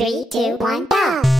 Three, two, one, go!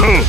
Hmm,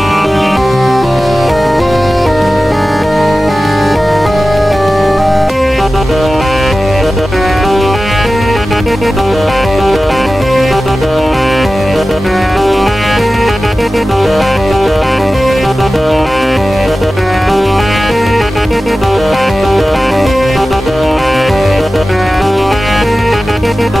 Thank.